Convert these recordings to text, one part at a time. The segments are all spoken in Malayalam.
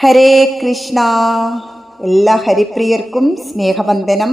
ഹരേ കൃഷ്ണ. എല്ലാ ഹരിപ്രിയർക്കും സ്നേഹവന്ദനം.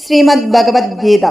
ശ്രീമദ് ഭഗവത്ഗീത.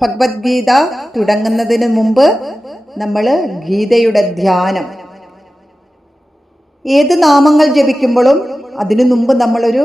ഭഗവത്ഗീത തുടങ്ങുന്നതിന് മുമ്പ് നമ്മൾ ഗീതയുടെ ധ്യാനം. ഏത് നാമങ്ങൾ ജപിക്കുമ്പോഴും അതിനു മുമ്പ് നമ്മളൊരു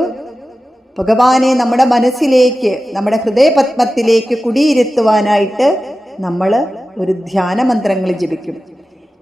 ഭഗവാനെ നമ്മുടെ മനസ്സിലേക്ക് നമ്മുടെ ഹൃദയപത്മത്തിലേക്ക് കുടിയിരുത്തുവാനായിട്ട് നമ്മൾ ഒരു ധ്യാന മന്ത്രങ്ങൾ ജപിക്കും.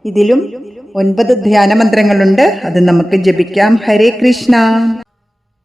ഇതിലും ഒൻപത് ധ്യാന മന്ത്രങ്ങളുണ്ട് അത് നമുക്ക് ജപിക്കാം. ഹരേ കൃഷ്ണ.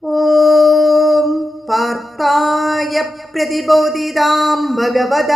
ഓം പാർത്ഥായ പ്രതിബോധിതാം ഭഗവത.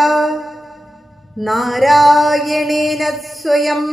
നാരായണേന സ്വയം.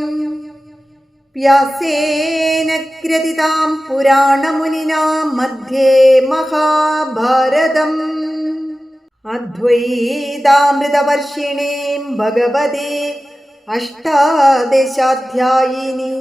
വ്യാസേന ഗ്രഥിതാം പുരാണമുനിനാ മധ്യേ മഹാഭാരതം. അദ്വൈതാമൃതവർഷിണീം ഭഗവതി അഷ്ടാദശാധ്യായിനി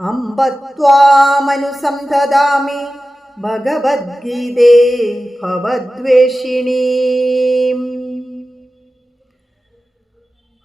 അമ്പത്വാമനുസന്ധദാമി ഭഗവദ്ഗീതേ ഭവദ്വേഷിണീ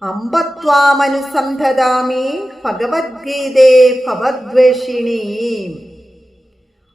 അമ്പത്വാമനുസന്ധദാമി ഭഗവദ്ഗീതേ ഭവദ്വേഷിണീ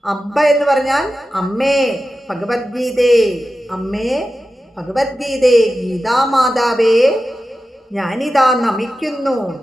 അമ്പ എന്ന് പറഞ്ഞാൽ അമ്മേ ഭഗവത്ഗീതേ അമ്മേ ഭഗവത്ഗീതേ ഗീതാമാതാവേ ഞാനിതാ നമിക്കുന്നു.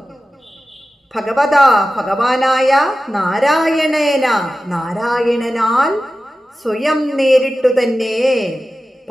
ഭഗവത ഭഗവാനായ നാരായണേന. നാരായണനാൽ സ്വയം നേരിട്ടു തന്നെ.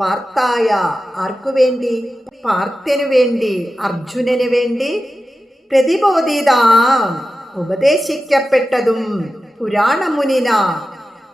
പാർത്തായ ആർക്കു വേണ്ടി? പാർത്യനു വേണ്ടി അർജുനന് വേണ്ടി പ്രതിബോധിതാം ഉപദേശിക്കപ്പെട്ടതും പുരാണമുനിന.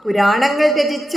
പുരാണങ്ങൾ രചിച്ച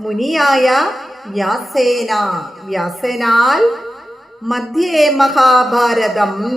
മുനിയായ വ്യാസേന. വ്യാസനാൽ മധ്യേ മഹാഭാരതം.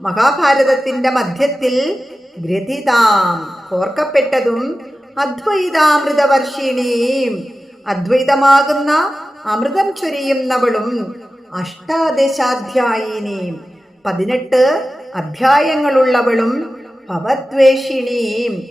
മഹാഭാരതത്തിന്റെ മധ്യത്തിൽ ഗ്രഥിതാം കോർക്കപ്പെട്ടതും അദ്വൈതാമൃതവർഷിണീം. അദ്വൈതമാകുന്ന അമൃതം ചൊരിയുന്നവളും അഷ്ടാദശാധ്യായിനിയും പതിനെട്ട് അധ്യായങ്ങളുള്ളവളും ഭവദ്വേഷിണിയും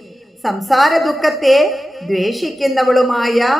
സംസാര ദുഃഖത്തെ ദ്വേഷിക്കുന്നവളുമായ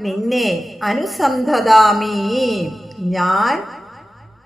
നിന്നെ അനുസന്ധതാമീ. ഞാൻ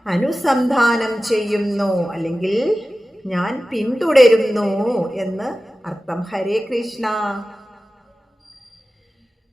അനുസന്ധാനം ചെയ്യുന്നു. അല്ലെങ്കിൽ ഞാൻ പിന്തുടരുന്നു എന്ന് അർത്ഥം. ഹരേ കൃഷ്ണ.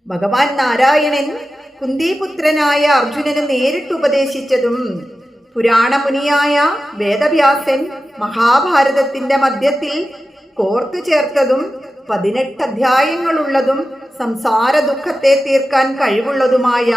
ഭഗവാൻ നാരായണൻ കുന്തിപുത്രനായ അർജുനന് നേരിട്ട് ഉപദേശിച്ചതും പുരാണമുനിയായ വേദവ്യാസൻ മഹാഭാരതത്തിന്റെ മധ്യത്തിൽ കോർത്തു ചേർത്തതും പതിനെട്ട് അധ്യായങ്ങളുള്ളതും സംസാര ദുഃഖത്തെ തീർക്കാൻ കഴിവുള്ളതുമായ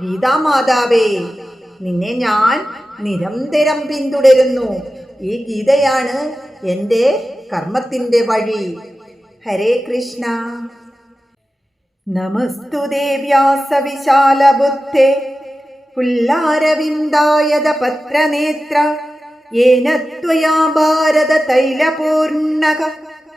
ഗീതാമാതാവേ നിന്നെ ഞാൻ നിരന്തരം പിന്തുടരുന്നു. ഈ ഗീതയാണ് എന്റെ കർമ്മത്തിന്റെ വഴി. ഹരേ കൃഷ്ണ. നമസ്തു വ്യാസവിശാലബുദ്ധേ പുല്ലാരവിന്ദായത പത്രനേത്ര. യേന ത്വയാ ഭാരത തൈലപൂർണക.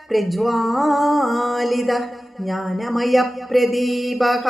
പ്രജ്വാലിത ജ്ഞാനമയ പ്രദീപക.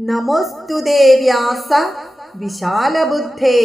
നമോസ്തുതേ വ്യാസ വിശാലബുദ്ധേ.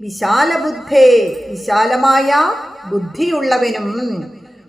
വിശാലബുദ്ധേ വിശാലമായ ബുദ്ധിയുള്ളവനും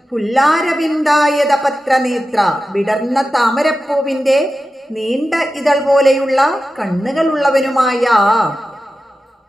പുല്ലാരവിന്ദായത പത്രനേത്ര വിടർന്ന താമരപ്പൂവിന്റെ നീണ്ട ഇതൾ പോലെയുള്ള കണ്ണുകളുള്ളവനുമായ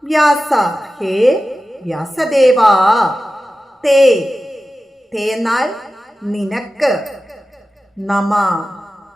വ്യാസ. ഹേ വ്യാസദേവ. തേ തേ എന്നാൽ നിനക്ക്. നമ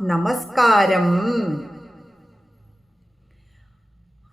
നമസ്കാരം.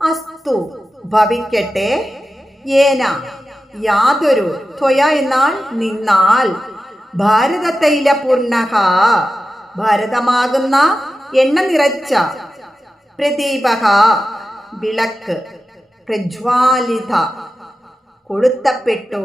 അസ്തു ഭവിക്കട്ടെ. ഏന യാതൊരു ത്വയ എന്നാൽ നിന്നാൽ. ഭാരതത്തൈല പൂർണക ഭാരതമാകുന്ന എണ്ണ നിറച്ച പ്രദീപക വിളക്ക് പ്രജ്വാലിത കൊളുത്തപ്പെട്ടു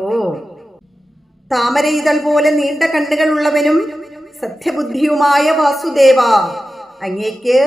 താമരയിതൾ പോലെ നീണ്ട കണ്ണുകളുള്ളവനും സത്യബുദ്ധിയുമായ വാസുദേവ അങ്ങേക്ക്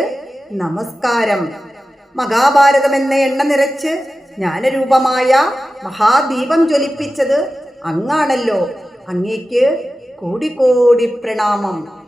നമസ്കാരം. മഹാഭാരതം എന്ന എണ്ണ നിറച്ച് ജ്ഞാനരൂപമായ മഹാദീപം ജ്വലിപ്പിച്ചത് അങ്ങാണല്ലോ. അങ്ങേക്ക് കോടി പ്രണാമം.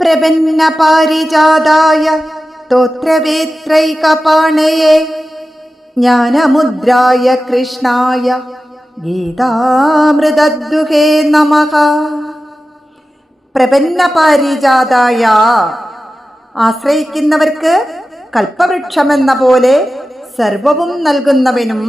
പ്രപന്ന പാരിജാതായ തോത്രവേത്രൈകപാണയെ ജ്ഞാനമുദ്രായ കൃഷ്ണായ ഗീതാമൃതദ്ദുഹേ നമ. പ്രപന്ന പാരിജാതായ ആശ്രയിക്കുന്നവർക്ക് കൽപ്പവൃക്ഷമെന്ന പോലെ സർവവും നൽകുന്നവനും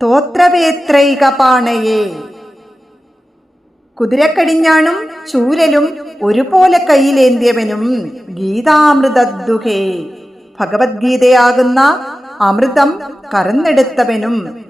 തോത്രവേത്രൈകപാണയെ കുതിരക്കടിഞ്ഞാണും ചൂരലും ഒരുപോലെ കയ്യിലേന്തിയവനും ഗീതാമൃതദ്ദുഹേ ഭഗവത്ഗീതയാകുന്ന അമൃതം കറന്നെടുത്തവനും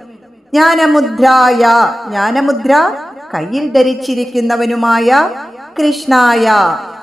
ജ്ഞാനമുദ്രായ ജ്ഞാനമുദ്ര കയ്യിൽ ധരിച്ചിരിക്കുന്നവനുമായ കൃഷ്ണായ.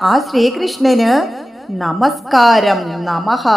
ആ ശ്രീകൃഷ്ണന് നമസ്കാരം നമഹ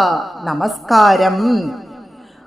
നമസ്കാരം.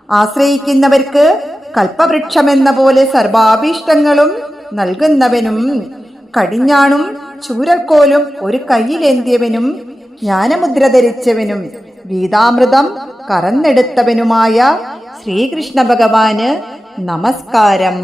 ആശ്രയിക്കുന്നവർക്ക് കൽപ്പവൃക്ഷമെന്ന പോലെ സർവാഭീഷ്ടങ്ങളും നൽകുന്നവനും കടിഞ്ഞാണും ചൂരൽക്കോലും ഒരു കയ്യിലേന്തിയവനും ജ്ഞാനമുദ്ര ധരിച്ചവനും ഗീതാമൃതം കറന്നെടുത്തവനുമായ ശ്രീകൃഷ്ണ ഭഗവാന് നമസ്കാരം.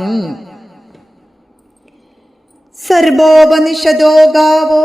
സർവോപനിഷദോ ഗാവോ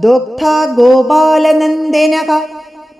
ദോക്ത ഗോപാലനന്ദനക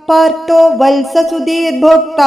പാർട്ടോ വത്സസുധീർഭോക്ത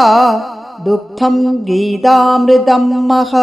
ദുഃഖം ഗീതാമൃതം മഹ.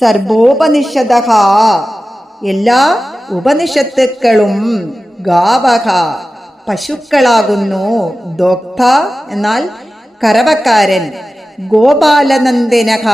സർവോപനിഷദ എല്ലാ ഉപനിഷത്തുക്കളും ഗാവക പശുക്കളാകുന്നു ദോക്ത എന്നാൽ കറവക്കാരൻ ഗോപാലനന്ദനക.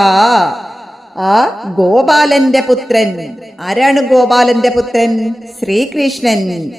ആ ഗോപാലന്റെ പുത്രൻ. ആരാണ് ഗോപാലന്റെ പുത്രൻ? ശ്രീകൃഷ്ണൻ.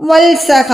വത്സഹ.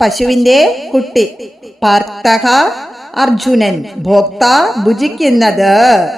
പശുവിന്റെ കുട്ടി. പാർത്ഥക അർജുനൻ. ഭോക്ത ഭുജിക്കുന്നത്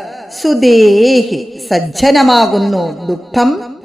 സുദേഹി സജ്ജനമാകുന്നു. ദുഃഖം.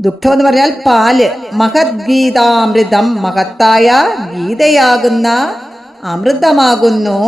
ദുഃഖം എന്ന് പറഞ്ഞാൽ പാൽ. മഹദ്ഗീതാമൃതം. മഹത്തായ ഗീതയാകുന്ന അമൃതമാകുന്നു.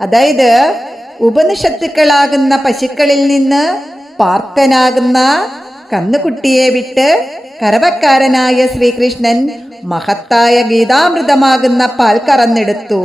അതായത് ഉപനിഷത്തുക്കളാകുന്ന പശുക്കളിൽ നിന്ന് പാർക്കനാകുന്ന കന്നുകുട്ടിയെ വിട്ട് കരവക്കാരനായ ശ്രീകൃഷ്ണൻ മഹത്തായ ഗീതാമൃതമാകുന്ന പാൽ കറന്നെടുത്തു.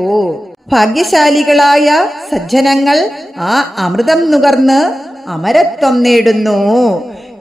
ഭാഗ്യശാലികളായ സജ്ജനങ്ങൾ ആ അമൃതം നുകർന്ന് അമരത്വം നേടുന്നു.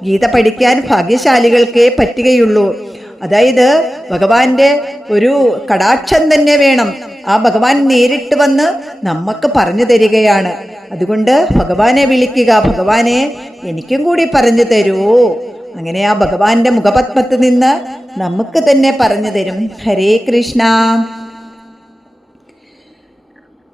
ഗീത പഠിക്കാൻ ഭാഗ്യശാലികൾക്കേ പറ്റുകയുള്ളൂ. അതായത് ഭഗവാന്റെ ഒരു കടാക്ഷം തന്നെ വേണം. ആ ഭഗവാൻ നേരിട്ട് വന്ന് നമുക്ക് പറഞ്ഞു തരികയാണ്. അതുകൊണ്ട് ഭഗവാനെ വിളിക്കുക ഭഗവാനെ എനിക്കും കൂടി പറഞ്ഞു തരൂ. അങ്ങനെ ആ ഭഗവാന്റെ മുഖപത്മത്ത് നിന്ന് നമുക്ക് തന്നെ പറഞ്ഞു തരും. ഹരേ കൃഷ്ണ.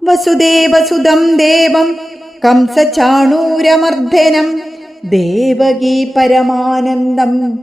വസുദേവസുതം ദേവം കംസചാണൂരമർദ്ദനം ദേവകി പരമാനന്ദം.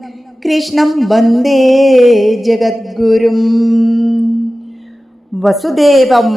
കൃഷ്ണം വന്ദേ ജഗദ്ഗുരും. വസുദേവം.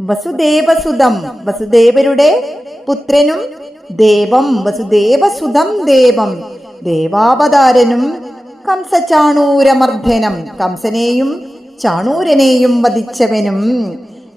വസുദേവസുതം. വസുദേവരുടെ പുത്രനും ദേവം. വസുദേവസുതം ദേവം. ദേവാവതാരനും കംസചാണൂരമർദ്ദനം. കംസനെയും ചാണൂരനെയും വധിച്ചവനും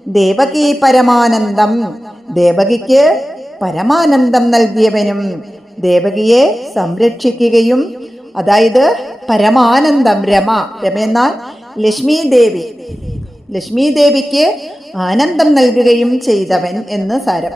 ദേവകി പരമാനന്ദം. ദേവകിക്ക് പരമാനന്ദം നൽകിയവനും ദേവകിയെ സംരക്ഷിക്കുകയും അതായത് പരമാനന്ദം രമ. രമ എന്നാൽ ലക്ഷ്മി ദേവി ലക്ഷ്മി ദേവിക്ക് ആനന്ദം നൽകുകയും ചെയ്തവൻ എന്ന് സാരം.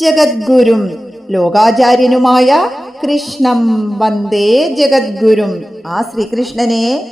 ജഗദ്ഗുരും ലോകാചാര്യനുമായ കൃഷ്ണം വന്ദേ ജഗദ്ഗുരും. ആ ശ്രീകൃഷ്ണനെ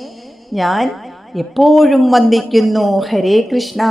ഞാൻ എപ്പോഴും വന്ദിക്കുന്നു. ഹരേ കൃഷ്ണ.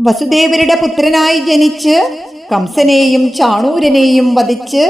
വസുദേവരുടെ പുത്രനായി ജനിച്ച് കംസനെയും ചാണൂരനെയും വധിച്ച്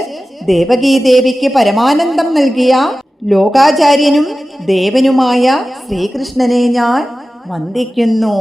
ദേവകീദേവിക്ക് പരമാനന്ദം നൽകിയ ലോകാചാര്യനും ദേവനുമായ ശ്രീകൃഷ്ണനെ ഞാൻ വന്ദിക്കുന്നു.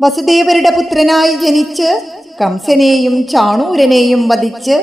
വസുദേവരുടെ പുത്രനായി ജനിച്ച് കംസനെയും ചാണൂരനെയും വധിച്ച്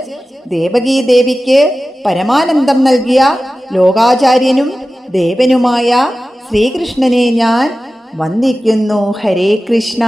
ദേവകീദേവിക്ക് പരമാനന്ദം നൽകിയ ലോകാചാര്യനും ദേവനുമായ ശ്രീകൃഷ്ണനെ ഞാൻ വന്ദിക്കുന്നു. ഹരേ കൃഷ്ണ.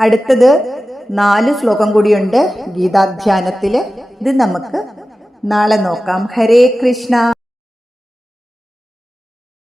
അടുത്തത് നാല് ശ്ലോകം കൂടിയുണ്ട് ഗീതാധ്യാനത്തിൽ. ഇത് നമുക്ക് നാളെ നോക്കാം. ഹരേ കൃഷ്ണ.